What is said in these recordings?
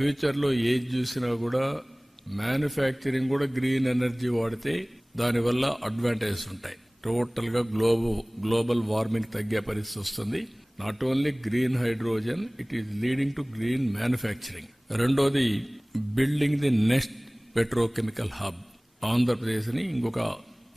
ఫ్యూచర్లో ఏది చూసినా కూడా మ్యానుఫ్యాక్చరింగ్ కూడా గ్రీన్ ఎనర్జీ వాడితే దానివల్ల అడ్వాంటేజెస్ ఉంటాయి. టోటల్గా గ్లోబల్ గ్లోబల్ వార్మింగ్ తగ్గే పరిస్థితి వస్తుంది. Not only green hydrogen it is leading to green manufacturing. రెండోది building the next petrochemical hub. ఆంధ్రప్రదేశ్ని ఇంకొక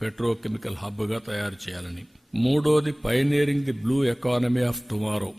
పెట్రోకెమికల్ హబ్గా తయారు చేయాలని. మూడోది pioneering the blue economy of tomorrow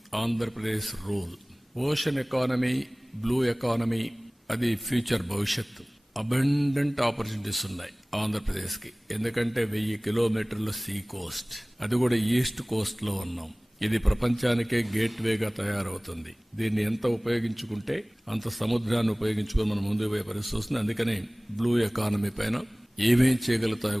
Andhra Pradesh rule. Ocean economy blue economy అది ఫ్యూచర్ భవిష్యత్తు. అబండెంట్ ఆపర్చునిటీస్ ఉన్నాయి ఆంధ్రప్రదేశ్కి. ఎందుకంటే వెయ్యి కిలోమీటర్ల సీ కోస్ట్ అది కూడా ఈస్ట్ కోస్ట్లో ఉన్నాం. ఇది ప్రపంచానికే గేట్ వేగా తయారవుతుంది. దీన్ని ఎంత ఉపయోగించుకుంటే అంత సముద్రాన్ని ఉపయోగించుకొని మనం ముందుకు పోయే పరిస్థితి వస్తుంది. అందుకని బ్లూ ఎకానమీ పైన ఏమేం చేయగలుగుతాయో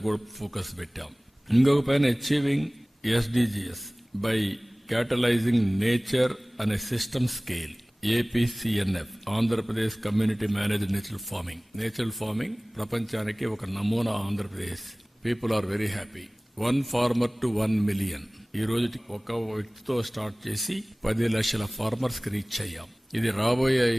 కూడా ఫోకస్ పెట్టాం. ఇంకొక పైన achieving SDGs by catalysing nature అనే system scale APCNF Andhra Pradesh community managed natural farming natural farming ప్రపంచానికి ఒక నమూనా Andhra Pradesh. People are very happy one farmer to one million ఈ రోజు ఒక వ్యక్తితో స్టార్ట్ చేసి పది లక్షల ఫార్మర్స్కి రీచ్ అయ్యాం. ఇది రాబోయే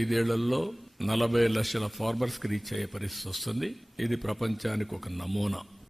ఐదేళ్ళలో నలభై లక్షల ఫార్మర్స్కి రీచ్ అయ్యే పరిస్థితి వస్తుంది. ఇది ప్రపంచానికి ఒక నమూనా.